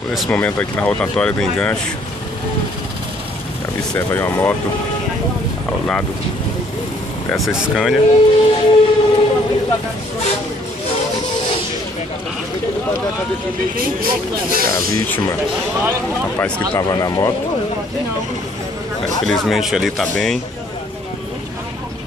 Nesse momento aqui na rotatória do enganche, observa aí uma moto ao lado dessa Scania. A vítima, o rapaz que estava na moto. Felizmente ali está bem.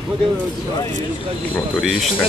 O motorista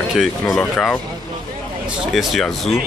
aqui no local. Esse de azul.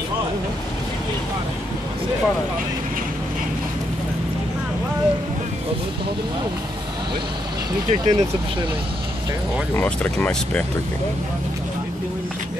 E o que, é que tem nessa bichana aí? Vou mostrar aqui mais perto aqui.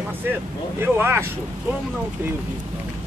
Macedo, eu acho, como não tenho visto